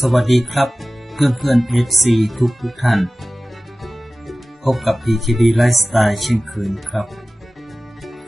สวัสดีครับเพื่อนเพื่อน FC ทุกทุกท่าน พบกับ PTD Lifestyle เช่นเคยครับ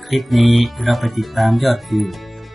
คลิปนี้เราไปติดตามยอดวิว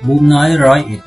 บูมน้อยร้อยเอ็ด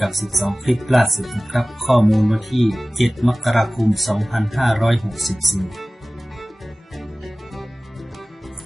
กับ 12 คลิปล่าสุดนะครับ ข้อมูลวันที่ 7 มกราคม 2564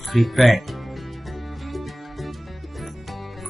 คลิปแรก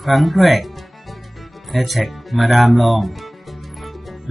ครั้งแรกแฮชแท็กมาดามลอง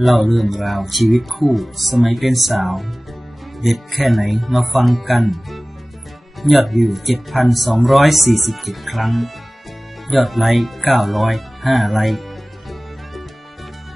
เล่าเรื่องราวชีวิตคู่สมัยเป็นสาว เด็ดแค่ไหนมาฟังกัน ยอดวิว 7,247 ครั้ง ยอดไลค์905 ไลค์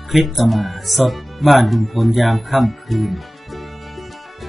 คลิปต่อมาสดบ้านลุงพลยามค่ำคืน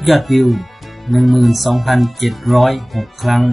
ยอดวิว 12,706 ครั้ง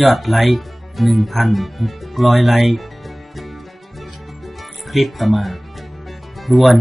ยอดไลค์1,600 ไลค์คลิปต่อมา ดวน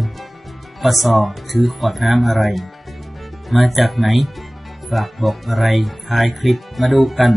ปสอถือขวดน้ำอะไร มาจากไหน ฝากบอกอะไรท้ายคลิปมาดูกัน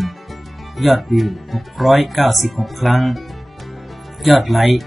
ยอดวิว 696 ครั้ง ยอดไลค์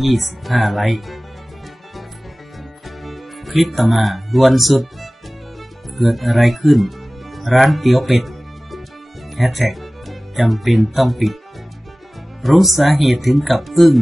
125 ไลค์ คลิปต่อมาดวนสุด เกิดอะไรขึ้น ร้านเตี๋ยวเป็ดแฮชแท็กจำเป็นต้องปิด รู้สาเหตุถึงกับอึ้ง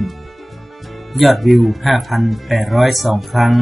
ยอดวิว 5,802 ครั้ง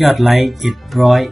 ยอดไลค์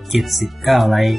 779 ไลค์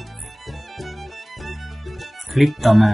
คลิปต่อมา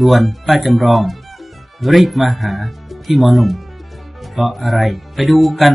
ดวนป้าจำลอง รีบมาหาพี่หมอหนุ่ม เพราะอะไรไปดูกัน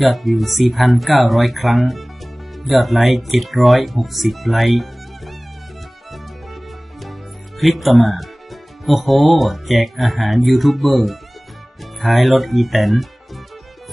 ยอดวิว 4,900 ครั้ง ยอดไลค์ 760 ไลค์ คลิปต่อมา โอ้โห แจกอาหารยูทูบเบอร์ ท้ายรถอีแตน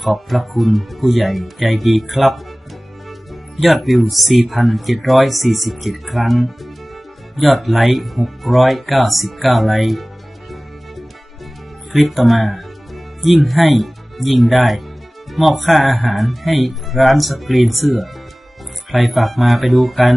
ขอบพระคุณผู้ใหญ่ใจดีครับ ยอดวิว 4,747 ครั้ง ยอดไลค์ 699 ไลค์ คลิปต่อมา ยิ่งให้ยิ่งได้ มอบค่าอาหารให้ร้านสกรีนเสื้อ ใครฝากมาไปดูกัน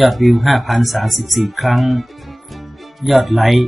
ยอดวิว 5,034 ครั้ง ยอดไลค์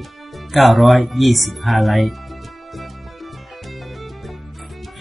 925 ไลค์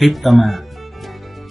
คลิปต่อมา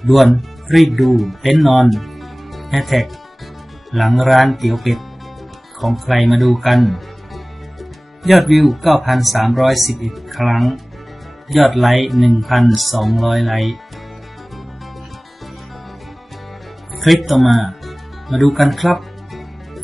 ด่วนรีบดูเต็นนอนแฮชแท็กหลังร้านเตี๋ยวเป็ด ของใครมาดูกัน ยอดวิว 9,311 ครั้ง ยอดไลค์ 1,200 ไลค์ คลิปต่อมา มาดูกันครับ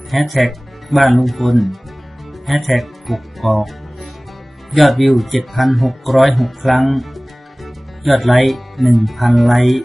แฮชแท็กบ้านลุงพลแฮชแท็กกกกอก ยอดวิว 7,606 ครั้ง ยอดไลค์1,000ไลค์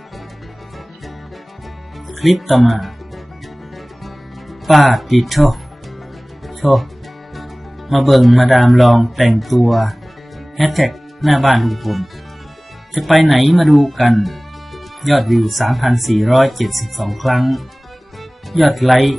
คลิปต่อมาป้าติโชโชมาเบิงมาดามลองแต่งตัวแฮชแท็กหน้าบ้านลุงพลจะไปไหนมาดูกัน ยอดวิว 3,472 ครั้ง ยอดไลค์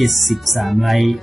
573 ไลค์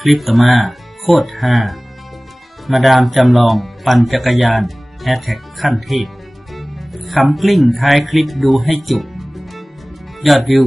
คลิปต่อมา โคตรฮา มาดามจำลองปั่นจักรยานแฮชแท็กขั้นเทพคำกลิ้งท้ายคลิปดูให้จุกยอดวิว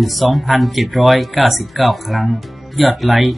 2,799 ครั้ง ยอดไลค์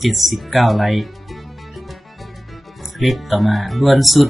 379 ไลค์ คลิปต่อมาด่วนสุด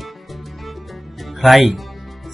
ใคร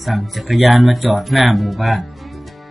สั่งจักรยานมาจอดหน้าหมู่บ้าน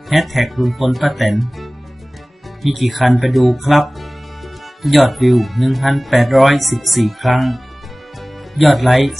แฮชแท็กลุงพลป้าแตนมีกี่คันไปดูครับ ยอดวิว 1,814 ครั้ง ยอดไลค์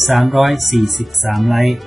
343 ไลค์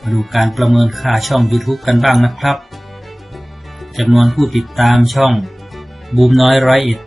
มาดูการประเมินค่าช่อง YouTube กันบ้างนะครับจำนวนผู้ติดตามช่องบูมน้อยร้อยเอ็ด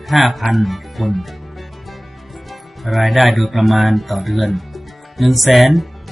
35,000 คน รายได้โดยประมาณต่อเดือน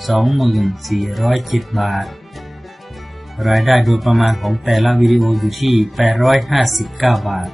124,407บาท รายได้โดยประมาณของแต่ละวิดีโออยู่ที่ 859 บาท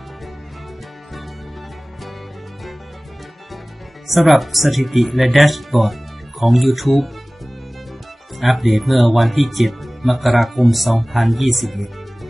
สำหรับสถิติและแดชบอร์ดของ YouTube อัปเดตเมื่อวันที่ 7 มกราคม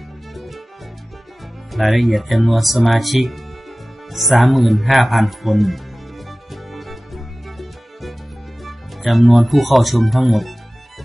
2021 รายละเอียดจำนวนสมาชิก 35,000 คน จำนวนผู้เข้าชมทั้งหมด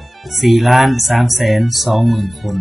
4ล้าน3แสน20,000 คน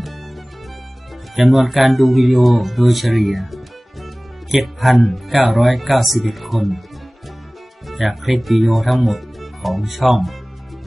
จำนวนการดูวิดีโอโดยเฉลี่ย 7,991 คน จากคลิปวิดีโอทั้งหมดของช่อง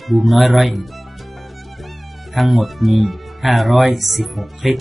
บูมน้อยร้อยเอ็ดทั้งหมดมี 516 คลิป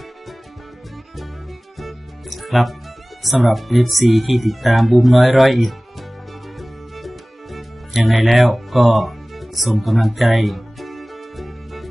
ครับสำหรับ FC ที่ติดตามบูมน้อยร้อยเอ็ดยังไงแล้วก็ส่งกำลังใจ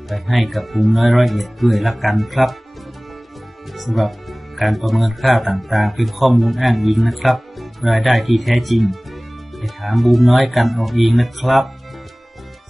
ไปให้กับบูมน้อยร้อยเอ็ดด้วยละกันครับสำหรับการประเมินค่าต่างๆ เป็นข้อมูลอ้างอิงนะครับ รายได้ที่แท้จริง ไปถามบูมน้อยกันเอาเองนะครับ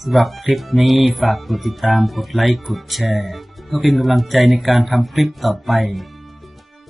สำหรับคลิปนี้ฝากกดติดตามกดไลค์กดแชร์เพื่อเป็นกำลังใจในการทำคลิปต่อไป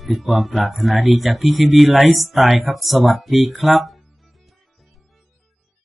ด้วยความปรารถนาดีจากพี b ีไลฟ์สไตล์ครับ สวัสดีครับ